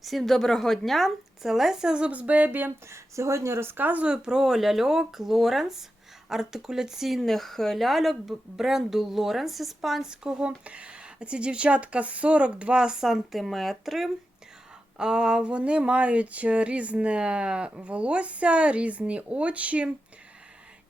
Всім доброго дня! Це Леся Зубсбебі. Сьогодні розказую про ляльок Лоренс, артикуляційних ляльок бренду Лоренс іспанського. Ці дівчатка 42 см. Вони мають різне волосся, різні очі.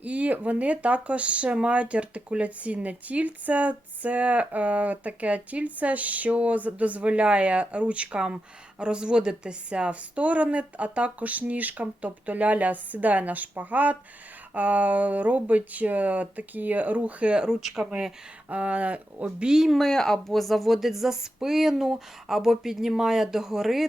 І вони також мають артикуляційне тільце. Це е, таке тільце, що дозволяє ручкам розводитися в сторони, а також ніжкам. Тобто ляля сідає на шпагат, е, робить е, такі рухи ручками е, обійми, або заводить за спину, або піднімає догори,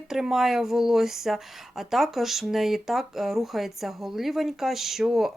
тримає волосся. А також в неї так рухається голівонька, що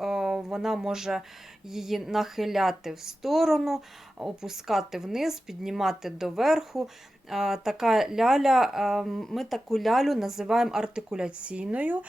вона може її нахиляти в сторону, опускати вниз, піднімати доверху. Така ляля, ми таку лялю називаємо артикуляційною.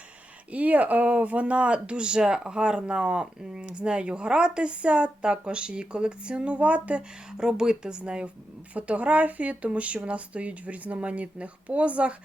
І е, вона дуже гарно з нею гратися, також її колекціонувати, робити з нею фотографії, тому що вона стоїть в різноманітних позах.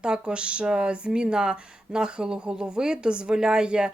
Також е, зміна нахилу голови дозволяє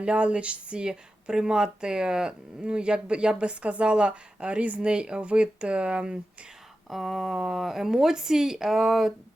лялечці приймати, е, ну, як би, я би сказала, е, різний вид е, емоцій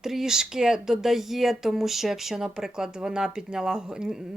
трішки додає, тому що якщо, наприклад, вона підняла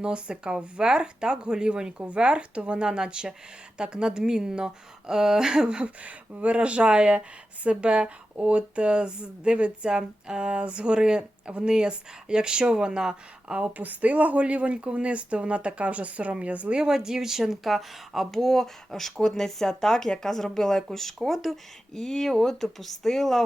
носика вверх, так, голівоньку вверх, то вона наче так надмінно е, виражає себе, от, е, дивиться е, згори вниз. Якщо вона опустила голівоньку вниз, то вона така вже сором'язлива дівчинка або шкодниця, так, яка зробила якусь шкоду і от опустила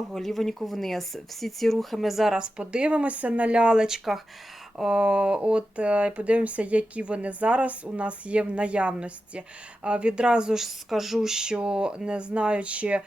голівоньку вниз. Всі ці рухи ми зараз подивимося на лялечках. От, е, подивимося, які вони зараз у нас є в наявності. Відразу ж скажу, що не знаю, чи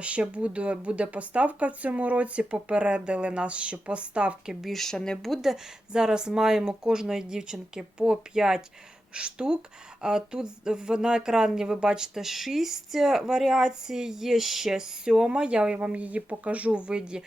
ще буде, буде поставка в цьому році. Попередили нас, що поставки більше не буде. Зараз маємо кожної дівчинки по 5 штук. Тут на екрані ви бачите 6 варіацій, є ще сьома, я вам її покажу в виді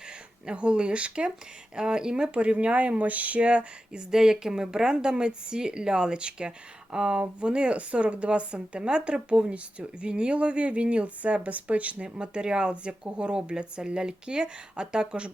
голишки. І ми порівняємо ще із деякими брендами ці лялечки. Вони 42 см, повністю вінілові. Вініл це безпечний матеріал, з якого робляться ляльки, а також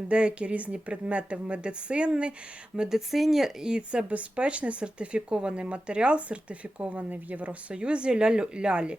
деякі різні предмети в медицині. медицині. І це безпечний сертифікований матеріал, сертифікований в Євросоюзі лялі.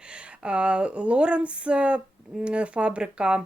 Лоренс, е, фабрика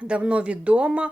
давно відома.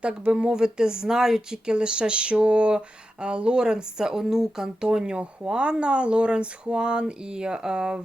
Так би мовити, знаю тільки лише, що Лоренс це онук Антоніо Хуана, Лоренс Хуан і а,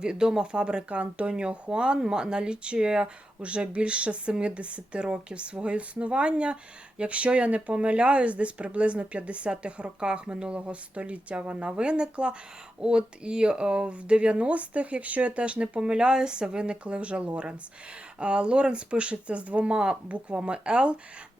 відома фабрика Антоніо Хуан налічує вже більше 70 років свого існування. Якщо я не помиляюсь, десь приблизно в 50-х роках минулого століття вона виникла. От і е, в 90-х, якщо я теж не помиляюся, виникли вже Лоренс. Лоренс пишеться з двома буквами L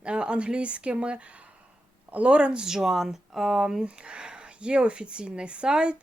е, англійськими. Лоренс Джоан. Ем, Є офіційний сайт,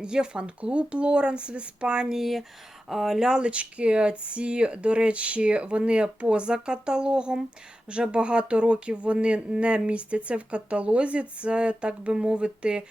є фан-клуб Лоренс в Іспанії. Лялечки ці, до речі, вони поза каталогом. Вже багато років вони не містяться в каталозі. Це, так би мовити, е,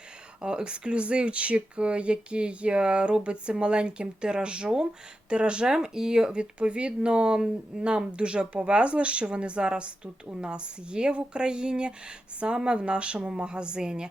ексклюзивчик, е, який е, робиться маленьким тиражом, тиражем, і відповідно нам дуже повезло, що вони зараз тут у нас є в Україні, саме в нашому магазині.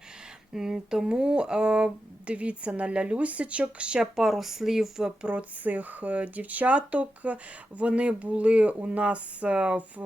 Тому е, дивіться на лялюсечок. Ще пару слів про цих е, дівчаток. Вони були у нас е, в,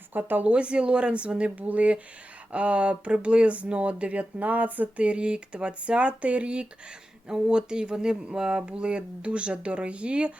в каталозі Лоренс, вони були е, приблизно 19 рік, 20 рік. От, і вони е, були дуже дорогі.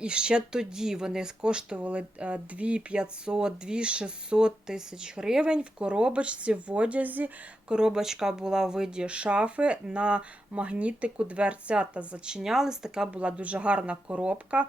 І ще тоді вони коштували е, 2500, 2600 тисяч гривень в коробочці, в одязі. Коробочка була в виді шафи, на магнітику дверцята зачинялись. Така була дуже гарна коробка,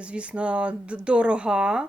звісно, дорога.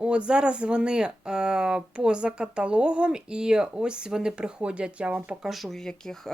От Зараз вони е, поза каталогом, і ось вони приходять, я вам покажу, в, яких, е,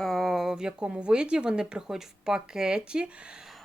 в якому виді. Вони приходять в пакеті.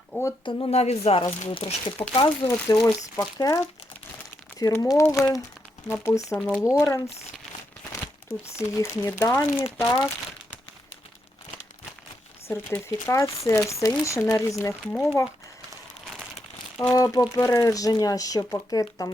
От, ну, Навіть зараз буду трошки показувати. Ось пакет. фірмовий, написано Лоренс. Тут всі їхні дані, так. Сертифікація, все інше на різних мовах. Е, Попередження, що пакет там,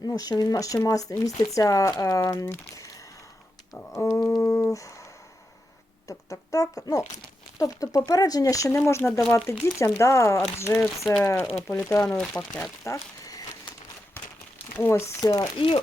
ну, що він що міститься. ем, е, так, так, так. Ну, тобто попередження, що не можна давати дітям, да, адже це е, поліетиленовий пакет. Так? Ось, е, і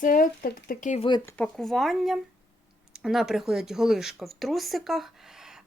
це так, такий вид пакування. Вона приходить голишко в трусиках.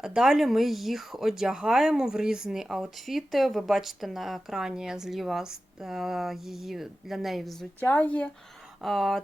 Далі ми їх одягаємо в різні аутфіти. Ви бачите на екрані зліва е, її, для неї взуття є.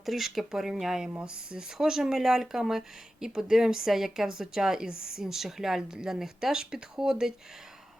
Трішки порівняємо зі схожими ляльками і подивимося, яке взуття із інших ляль для них теж підходить.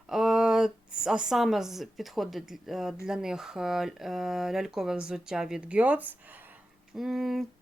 А а саме підходить е, для них е, е, лялькове взуття від Гьоц.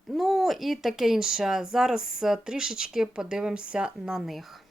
Ну і таке інше. Зараз е, трішечки подивимося на них.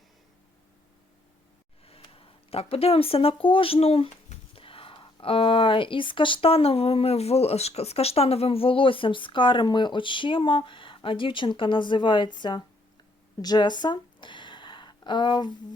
Так, подивимося на кожну. Е, Із каштановими, з каштановим волоссям, з карими очима. Дівчинка називається Джеса.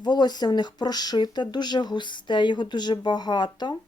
Волосся в них прошите, дуже густе, його дуже багато.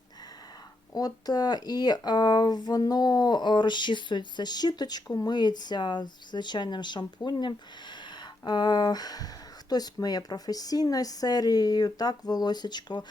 От, е, І е, воно е, розчісується щіточку, миється звичайним шампунем. Хтось миє професійною серією, так, волосечко.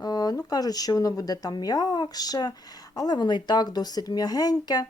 Е, Ну, кажуть, що воно буде там м'якше, але воно і так досить м'ягеньке.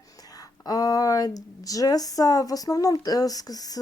Е, Джеса в основному е, з,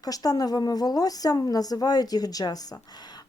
каштановими волоссям називають їх Джеса.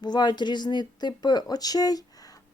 Бувають різні типи очей,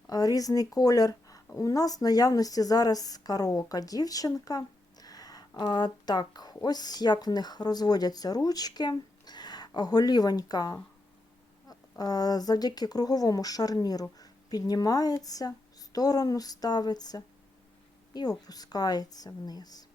різний колір. У нас в наявності зараз караока дівчинка. Так, ось як в них розводяться ручки. Голівонька завдяки круговому шарніру піднімається, в сторону ставиться і опускається вниз.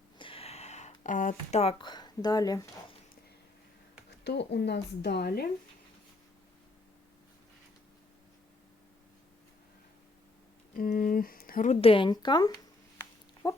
Е, так, далі. Хто у нас далі? Руденька. Оп.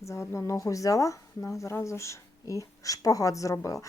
За одну ногу взяла, вона зразу ж і шпагат зробила.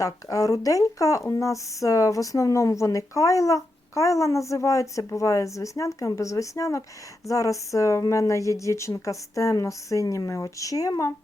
Так, е, руденька у нас е, в основному вони кайла. Кайла називаються, буває з веснянками, без веснянок. Зараз е, в мене є дівчинка з темно-синіми очима.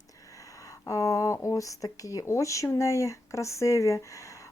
Ось такі очі в неї красиві.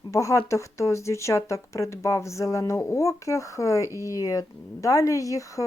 Багато хто з дівчаток придбав зеленооких і далі їх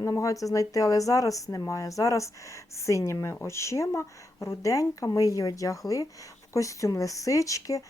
намагаються знайти, але зараз немає. Зараз синіми очима, руденька, ми її одягли костюм лисички,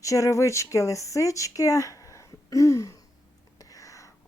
черевички лисички.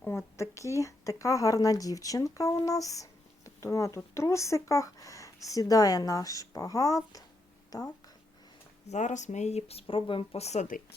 От такі, така гарна дівчинка у нас. Тобто вона тут в трусиках, сідає на шпагат. Так. Зараз ми її спробуємо посадити.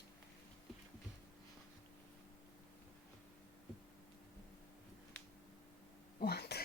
От.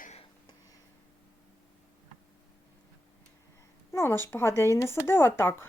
Ну, на шпагат я її не садила, так,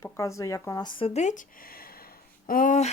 показую, як вона сидить. Е,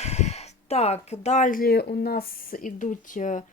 так, далі у нас ідуть е, е,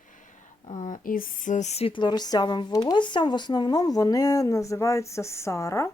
із світло-русявим волоссям. В основному вони називаються Сара.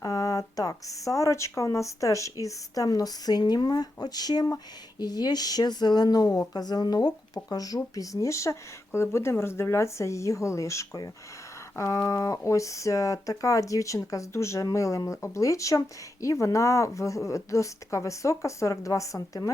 А, так, Сарочка у нас теж із темно-синіми очима. І є ще зеленоока. Зеленооку покажу пізніше, коли будемо роздивлятися її голишкою. Ось е, така дівчинка з дуже милим обличчям, і вона досить висока, 42 см,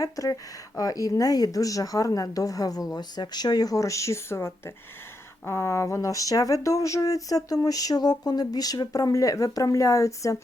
і в неї дуже гарне довге волосся. Якщо його розчісувати, Воно ще видовжується, тому що локони більш випрямля... випрямляються.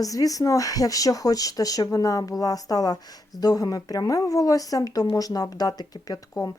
Звісно, якщо хочете, щоб вона була стала з довгим прямим волоссям, то можна обдати кип'ятком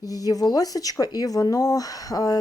її волосечко, і воно,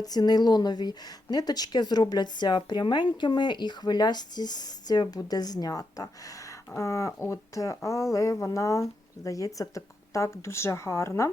ці нейлонові ниточки зробляться пряменькими, і хвилястість буде знята. От, але вона, здається, так, так дуже гарна.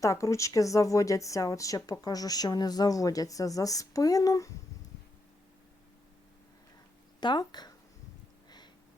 Так, ручки заводяться, от ще покажу, що вони заводяться за спину. Так.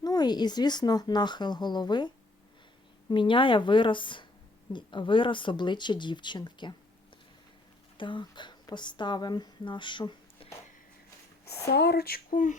Ну і звісно, нахил голови міняє вираз, вираз обличчя дівчинки. Так, поставимо нашу сарочку.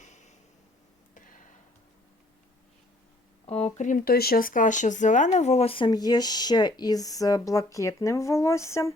Окрім того, що я сказала, що з зеленим волоссям є ще і з блакитним волоссям.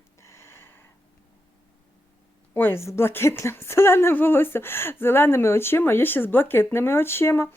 Ой, з блакитним, зеленим волоссям, зеленими очима, є ще з блакитними очима.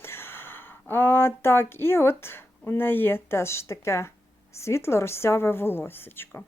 А, так, і от у неї теж таке світло-русяве волосечко.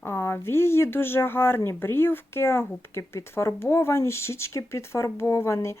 А, Вії дуже гарні, брівки, губки підфарбовані, щічки підфарбовані.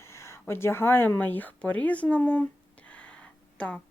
Одягаємо їх по-різному. Так,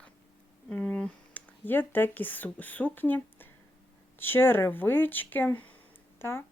є такі сукні, черевички. Так.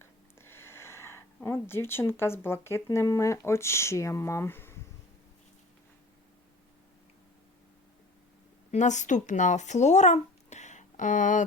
От дівчинка з блакитними очима. Наступна флора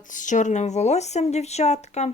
з чорним волоссям дівчатка.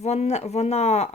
Вона, вона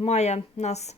має нас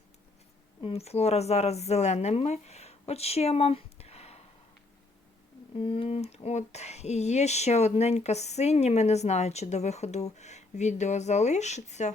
флора зараз з зеленими очима. От, і є ще одненька з синіми, не знаю, чи до виходу відео залишиться.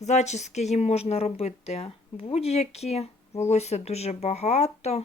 Зачіски їм можна робити будь-які, волосся дуже багато.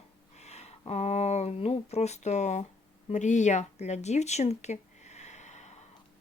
Ну, просто мрія для дівчинки.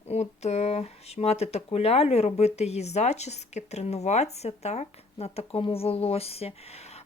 От, е, мати таку лялю, робити їй зачіски, тренуватися так, на такому волоссі.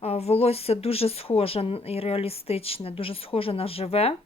А, волосся дуже схоже і реалістичне, дуже схоже на живе.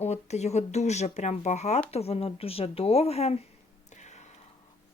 От, його дуже прям багато, воно дуже довге.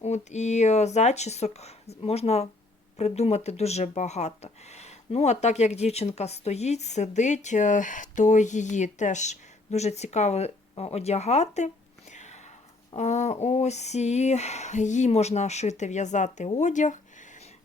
От, І е, зачісок можна придумати дуже багато. Ну, а так як дівчинка стоїть, сидить, е, то її теж дуже цікаво е, одягати. Ось, і їй можна шити, в'язати одяг.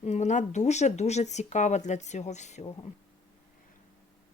Вона дуже-дуже цікава для цього всього.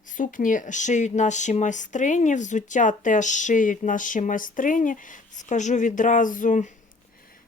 Сукні шиють наші майстрині, взуття теж шиють наші майстрині. Скажу відразу,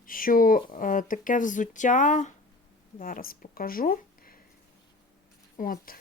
що е, таке взуття, зараз покажу. От.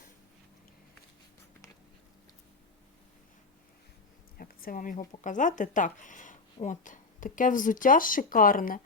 Як це вам його показати? Так, от, таке взуття шикарне.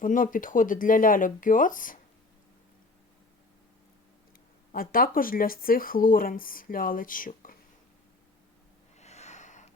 Воно підходить для ляльок Гьоц, а також для цих Лоренс лялечок.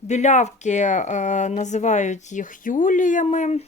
Білявки е, називають їх Юліями.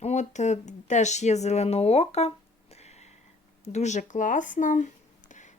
От, е, теж є зеленоока. Дуже класна,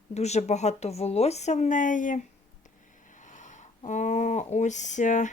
дуже багато волосся в неї. Ось, е,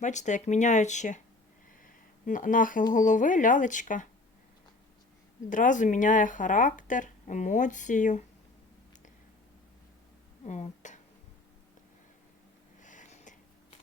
бачите, як міняючи нахил голови, лялечка відразу міняє характер, емоцію. От.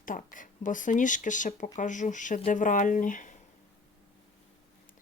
Так, босоніжки ще покажу шедевральні.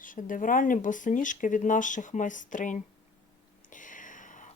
Шедевральні босоніжки від наших майстринь.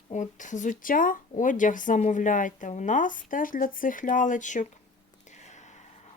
От, взуття, одяг замовляйте у нас теж для цих лялечок.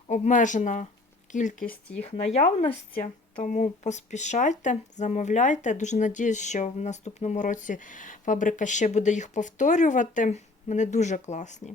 Обмежена кількість їх наявності, тому поспішайте, замовляйте. Дуже надіюсь, що в наступному році фабрика ще буде їх повторювати. Вони дуже класні.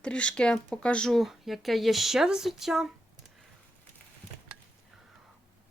Трішки покажу, яке є ще взуття.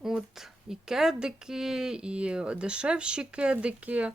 От і кедики, і дешевші кедики.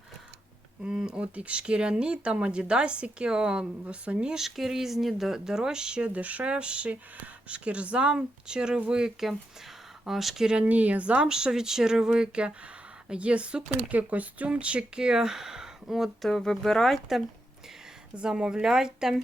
От шкіряні, там адідасики, босоніжки різні, дорожчі, дешевші, шкірзам черевики, шкіряні замшеві черевики. Є суконьки, костюмчики. От, е, вибирайте, замовляйте.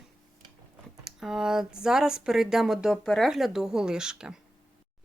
Зараз перейдемо до перегляду голишки.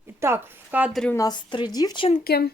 І так, в кадрі у нас три дівчинки.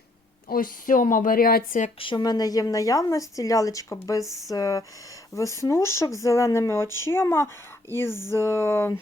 Ось сьома варіація, якщо в мене є в наявності, лялечка без е, веснушок, з зеленими очима і з е,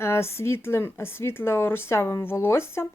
е, світлим, світло-русявим волоссям.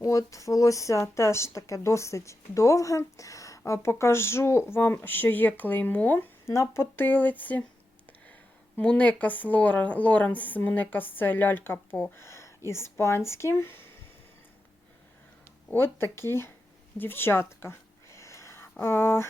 От, волосся теж таке досить довге. Покажу вам, що є клеймо на потилиці. Мунекас Лоренс Мунекас це лялька по-іспанськи. От такі дівчатка. А,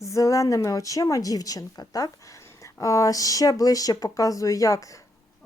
з зеленими очима дівчинка, так? А, ще ближче показую, як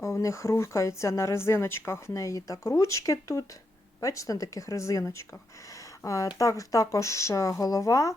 в них рухаються на резиночках, в неї так ручки тут. Бачите, на таких резиночках. А, Так, також е, голова.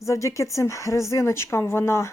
Завдяки цим резиночкам вона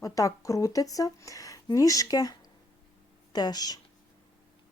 отак крутиться. Ніжки теж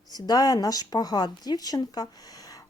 сідає на шпагат дівчинка.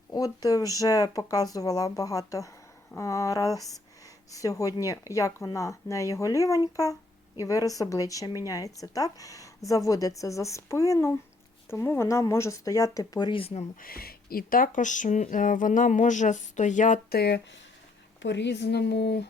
От е, вже показувала багато раз сьогодні, як вона в неї голівонька, і вираз обличчя міняється. так? Заводиться за спину, тому вона може стояти по-різному. І також е, вона може стояти по-різному,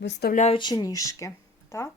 виставляючи ніжки. Так?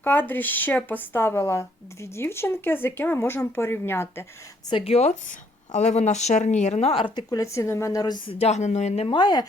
Кадрі ще поставила дві дівчинки, з якими можемо порівняти. Це Гьоц, але вона шарнірна. Артикуляційної в мене роздягненої немає. Е,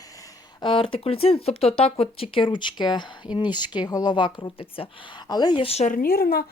Артикуляційно, тобто так от тільки ручки і ніжки, і голова крутиться. Але є шарнірна,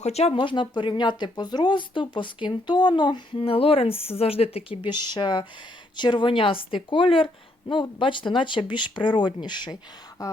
хоча можна порівняти по зросту, по скінтону. Лоренс завжди такий більш е, червонястий колір. Ну, бачите, наче більш природніший.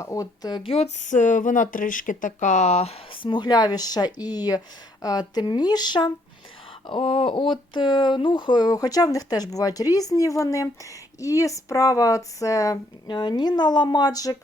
От е, Гьоц, е, вона трішки така смуглявіша і е, темніша. От, ну, хоча в них теж бувають різні вони. І справа це Ніна Ламаджик.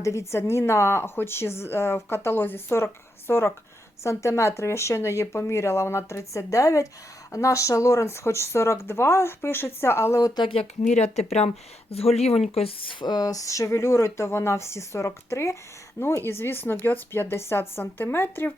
Дивіться, Ніна, хоч і в каталозі 40, 40 сантиметрів, я щойно її поміряла, вона 39. Наша Лоренс хоч 42 пишеться, але от так як міряти прям з голівонькою, з, е, з шевелюрою, то вона всі 43. Ну і, звісно, гьоц 50 сантиметрів.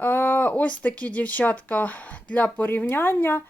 Е, Ось такі дівчатка для порівняння.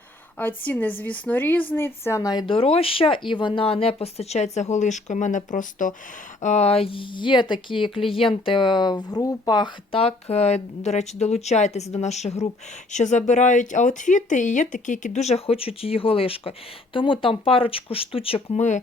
Ціни, звісно, різні. Це найдорожча і вона не постачається голишкою. У мене просто е, є такі клієнти е, в групах. Так, е, до речі, долучайтесь до наших груп, що забирають аутфіти, і є такі, які дуже хочуть її голишкою. Тому там парочку штучок ми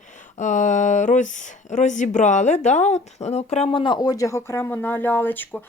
роз, розібрали. Да, от, окремо на одяг, окремо на лялечку.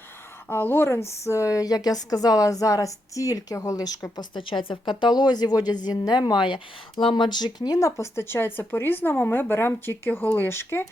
А Лоренс, е, як я сказала, зараз тільки голишкою постачається. В каталозі в одязі немає. Ламаджик Ніна постачається по-різному. Ми беремо тільки голишки,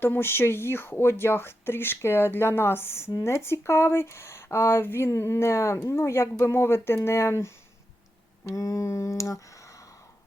тому що їх одяг трішки для нас не цікавий. Він не, ну, як би мовити, не.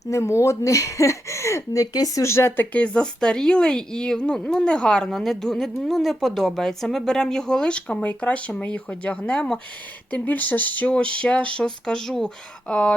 М, Не модний, якийсь уже такий застарілий і ну, ну не гарно, не, не, ну, не подобається. Ми беремо його лишками і краще ми їх одягнемо. Тим більше, що ще що скажу,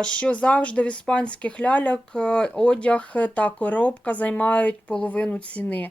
що завжди в іспанських ляльок е, одяг та коробка займають половину ціни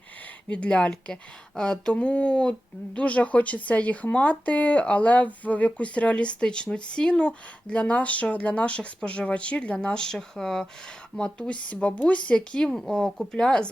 від ляльки. Е, Тому дуже хочеться їх мати, але в, якусь реалістичну ціну для, наших для наших споживачів, для наших е, матусь, бабусь, які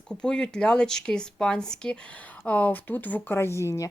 купують лялечки іспанські тут в Україні.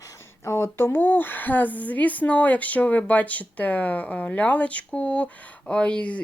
Тому, е, звісно, якщо ви бачите е, лялечку,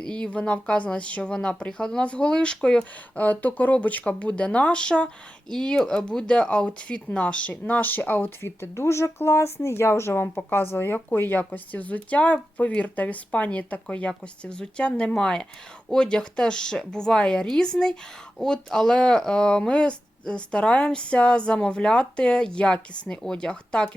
і, вона вказана, що вона приїхала до нас з голишкою, е, то коробочка буде наша і буде аутфіт наш. Наші аутфіти дуже класні. Я вже вам показувала, якої якості взуття. Повірте, в Іспанії такої якості взуття немає. Одяг теж буває різний, от, але ми стараємося замовляти якісний одяг. Так,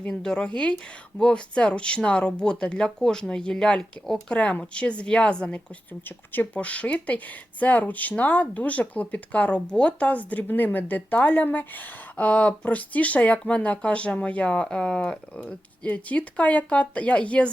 він дорогий, бо це ручна робота для кожної ляльки окремо, чи зв'язаний костюмчик, чи пошитий. Це ручна, дуже клопітка робота з дрібними деталями. Е, Простіше, як мене каже моя е, е, тітка, яка є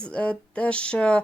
теж. е, е, зак, закри-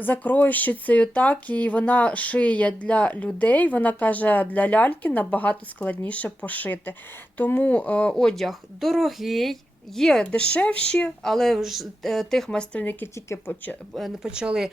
закройщицею, так, і вона шиє для людей. Вона каже, для ляльки набагато складніше пошити. Тому е, одяг дорогий. Є дешевші, але е, тих майстерники тільки поча- е, почали, е,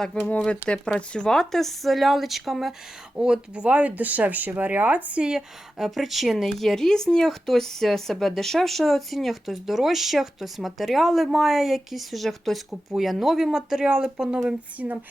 так би мовити, працювати з лялечками. От, бувають дешевші варіації. Е, Причини є різні. Хтось е, себе дешевше оцінює, хтось дорожче, хтось матеріали має якісь вже, хтось купує нові матеріали по новим цінам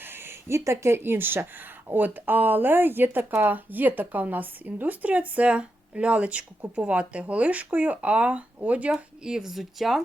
і таке інше. От, але є така, є така у нас індустрія, це лялечку купувати голишкою, а одяг і взуття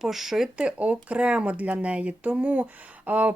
пошити окремо для неї. Тому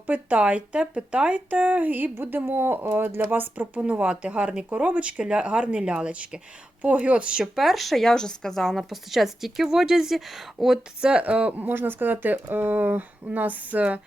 питайте, питайте, і будемо для вас пропонувати гарні коробочки, гарні лялечки. По гьоц, що перше, я вже сказала, вона постачається тільки в одязі. От це, е, можна сказати, е, у нас. е,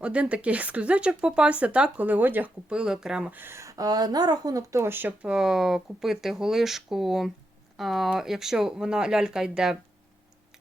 один такий ексклюзивчик попався, так, коли одяг купили окремо. Е, На рахунок того, щоб е, купити голишку, е, якщо вона лялька йде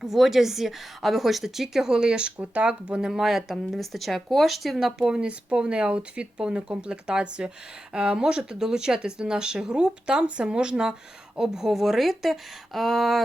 в одязі, а ви хочете тільки голишку, так, бо немає там, не вистачає коштів на повний, повний аутфіт, повну комплектацію, е, можете долучатись до наших груп, там це можна обговорити. Е,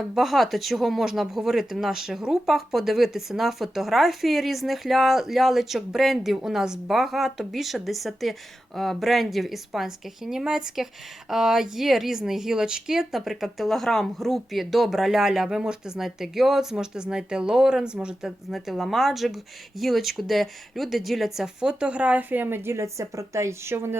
Багато чого можна обговорити в наших групах, подивитися на фотографії різних ля- лялечок. Брендів у нас багато, більше 10 е, брендів іспанських і німецьких. Е, Є різні гілочки, наприклад, в телеграм-групі Добра Ляля. Ви можете знайти Гьоц, можете знайти Лоренс, можете знайти Ламаджик, гілочку, де люди діляться фотографіями, діляться про те, що вони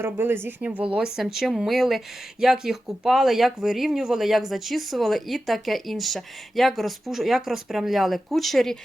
робили з їхнім волоссям, чим мили, як їх купали, як вирівнювали, як зачісували і таке інше, як, розпуш... як розпрямляли кучері.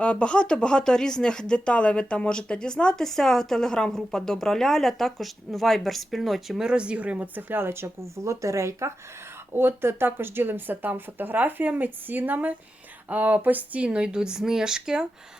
Е, Багато-багато різних деталей ви там можете дізнатися. Телеграм-група Добра Ляля, також вайбер спільноті. ми розігруємо цих лялечок в лотерейках. От е, також ділимося там фотографіями, цінами. Е, Постійно йдуть знижки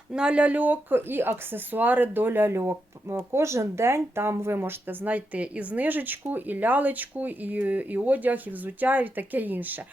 на ляльок і аксесуари до ляльок. Е, Кожен день там ви можете знайти і знижечку, і лялечку, і, і одяг, і взуття, і таке інше.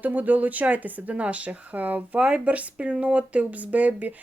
Тому долучайтеся до наших Viber спільноти Упсбебі,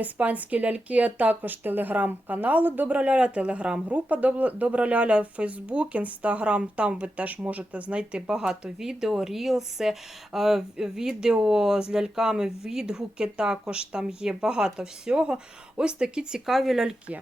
іспанські ляльки, також телеграм-каналу Добра Ляля, телеграм-група Добра- Добра Ляля, Фейсбук, Інстаграм. Там ви теж можете знайти багато відео, рілси, е, відео з ляльками, відгуки також там є багато всього. Ось такі цікаві ляльки.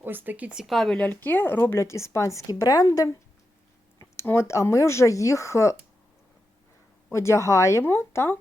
Ось такі цікаві ляльки роблять іспанські бренди. От, а ми вже їх е, одягаємо, так?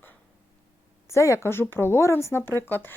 Це я кажу про Лоренс, наприклад.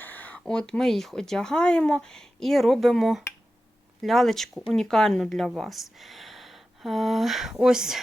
От Ми їх одягаємо і робимо лялечку унікальну для вас. Е, Ось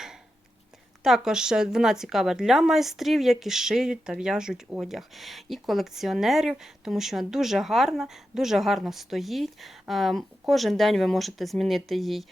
також вона цікава для майстрів, які шиють та в'яжуть одяг, і колекціонерів, тому що вона дуже гарна, дуже гарно стоїть. Е, Кожен день ви можете змінити їй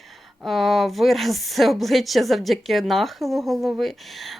е, вираз обличчя завдяки нахилу голови.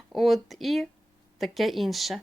От, і таке інше.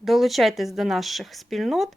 Долучайтесь до наших спільнот,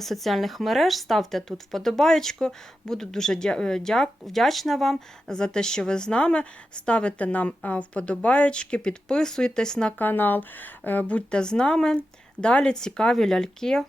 соціальних мереж, ставте тут вподобаєчку. Буду дуже е, вдячна вам за те, що ви з нами. Ставите нам вподобаєчки, підписуйтесь на канал, е, будьте з нами. Далі цікаві ляльки е,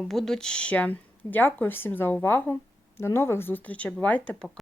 будуть ще. Дякую всім за увагу. До нових зустрічей. Бувайте, пока.